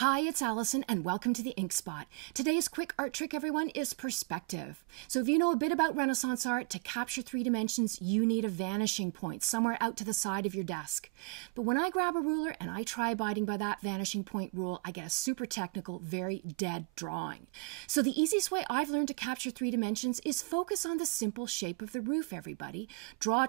Hi, it's Alison, and welcome to the Ink Spot. Today's quick art trick, everyone, is perspective. So, if you know a bit about Renaissance art, to capture three dimensions, you need a vanishing point somewhere out to the side of your desk. But when I grab a ruler and I try abiding by that vanishing point rule, I get a super technical, very dead drawing. So, the easiest way I've learned to capture three dimensions is focus on the simple shape of the roof, everybody. Draw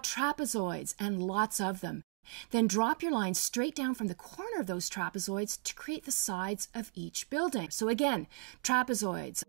trapezoids and lots of them. Then drop your line straight down from the corner of those trapezoids to create the sides of each building. So again, trapezoids.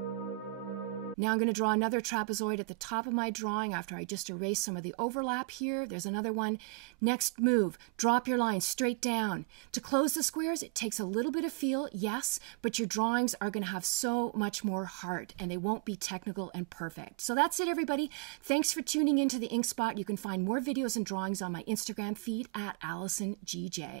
Now I'm going to draw another trapezoid at the top of my drawing after I just erase some of the overlap here. There's another one. Next move, drop your line straight down. To close the squares, it takes a little bit of feel, yes, but your drawings are going to have so much more heart and they won't be technical and perfect. So that's it, everybody. Thanks for tuning into the Ink Spot. You can find more videos and drawings on my Instagram feed at AlisonGJ.